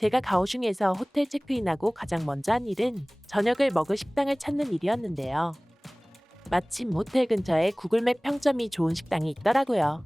제가 가오슝에서 호텔 체크인하고 가장 먼저 한 일은 저녁을 먹을 식당을 찾는 일이었는데요. 마침 호텔 근처에 구글맵 평점이 좋은 식당이 있더라고요.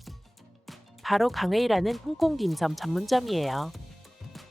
바로 강웨이라는 홍콩 딤섬 전문점이에요.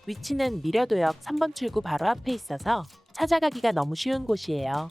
위치는 미려도역 3번 출구 바로 앞에 있어서 찾아가기가 너무 쉬운 곳이에요.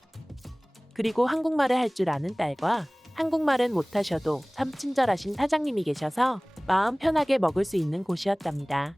그리고 한국말을 할 줄 아는 딸과 한국말은 못하셔도 참 친절하신 사장님이 계셔서 마음 편하게 먹을 수 있는 곳이었답니다.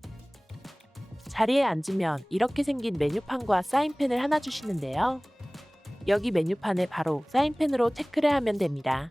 자리에 앉으면 이렇게 생긴 메뉴판과 사인펜을 하나 주시는데요. 여기 메뉴판에 바로 사인펜으로 체크를 하면 됩니다.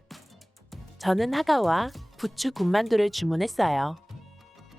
저는 하가와 부추 군만두를 주문했어요.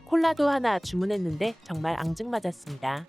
콜라도 하나 주문했는데 정말 앙증맞았습니다.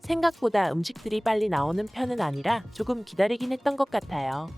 생각보다 음식들이 빨리 나오는 편은 아니라 조금 기다리긴 했던 것 같아요.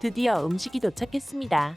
드디어 음식이 도착했습니다.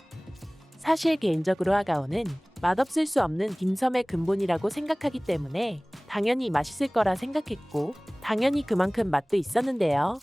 사실 개인적으로 하가오는 맛없을 수 없는 딤섬의 근본이라고 생각하기 때문에 당연히 맛있을 거라 생각했고 당연히 그만큼 맛도 있었는데요.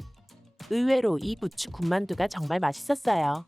의외로 이 부추 군만두가 정말 맛있었어요.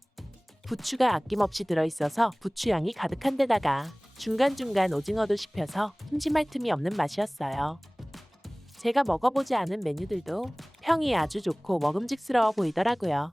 부추가 아낌없이 들어있어서 부추향이 가득한 데다가 중간중간 오징어도 씹혀서 심심할 틈이 없는 맛이었어요. 제가 먹어보지 않은 메뉴들도 평이 아주 좋고 먹음직스러워 보이더라고요.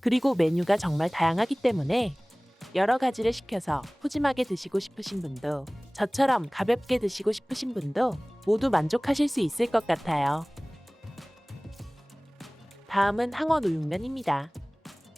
그리고 메뉴가 정말 다양하기 때문에 여러 가지를 시켜서 푸짐하게 드시고 싶으신 분도 저처럼 가볍게 드시고 싶으신 분도 모두 만족하실 수 있을 것 같아요. 다음은 항원 우육면입니다.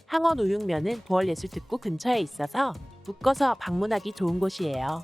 항원 우육면은 보월예술특구 근처에 있어서 묶어서 방문하기 좋은 곳이에요.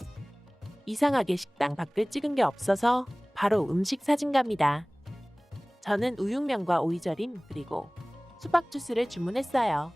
이상하게 식당 밖을 찍은 게 없어서 바로 음식 사진 갑니다. 저는 우육면과 오이절임 그리고 수박 주스를 주문했어요.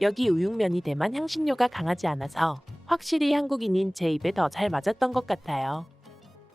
여기 우육면이 대만 향신료가 강하지 않아서 확실히 한국인인 제 입에 더 잘 맞았던 것 같아요.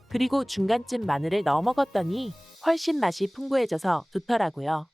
그리고 중간쯤 마늘을 넣어 먹었더니 훨씬 맛이 풍부해져서 좋더라고요.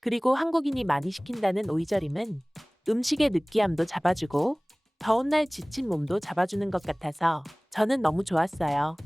그리고 한국인이 많이 시킨다는 오이절임은 음식의 느끼함도 잡아주고 더운 날 지친 몸도 잡아주는 것 같아서 저는 너무 좋았어요.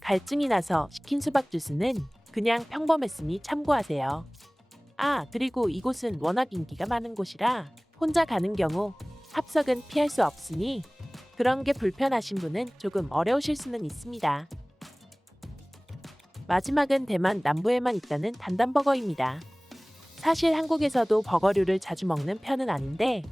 갈증이 나서 시킨 수박 주스는 그냥 평범했으니 참고하세요. 아, 그리고 이곳은 워낙 인기가 많은 곳이라 혼자 가는 경우 합석은 피할 수 없으니 그런 게 불편하신 분은 조금 어려우실 수는 있습니다. 마지막은 대만 남부에만 있다는 단단버거입니다. 사실 한국에서도 버거류를 자주 먹는 편은 아닌데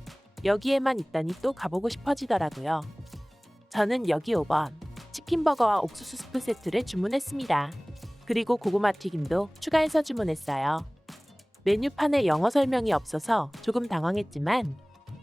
여기에만 있다니 또 가보고 싶어지더라고요. 저는 여기 5번 치킨버거와 옥수수 스프 세트를 주문했습니다. 그리고 고구마 튀김도 추가해서 주문했어요. 메뉴판에 영어 설명이 없어서 조금 당황했지만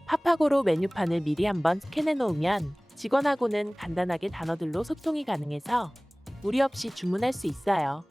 파파고로 메뉴판을 미리 한번 스캔해 놓으면 직원하고는 간단하게 단어들로 소통이 가능해서 무리 없이 주문할 수 있어요.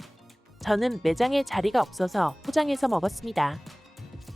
저는 매장에 자리가 없어서 포장해서 먹었습니다.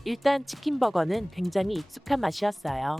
일단 치킨버거는 굉장히 익숙한 맛이었어요.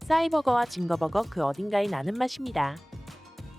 싸이버거와 징거버거 그 어딘가에 나는 맛입니다.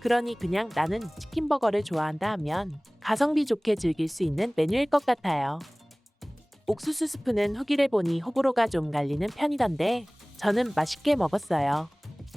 그러니 그냥 나는 치킨버거를 좋아한다 하면 가성비 좋게 즐길 수 있는 메뉴일 것 같아요. 옥수수 스프는 후기를 보니 호불호가 좀 갈리는 편이던데 저는 맛있게 먹었어요.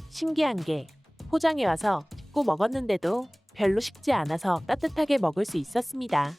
신기한 게 포장해 와서 씹고 먹었는데도 별로 식지 않아서 따뜻하게 먹을 수 있었습니다.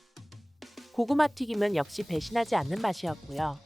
고구마 튀김은 역시 배신하지 않는 맛이었고요.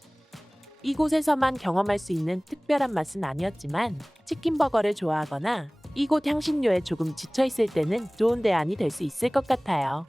이곳에서만 경험할 수 있는 특별한 맛은 아니었지만 치킨버거를 좋아하거나 이곳 향신료에 조금 지쳐 있을 때는 좋은 대안이 될 수 있을 것 같아요.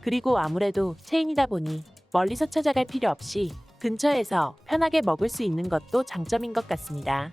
그리고 아무래도 체인이다 보니 멀리서 찾아갈 필요 없이 근처에서 편하게 먹을 수 있는 것도 장점인 것 같습니다.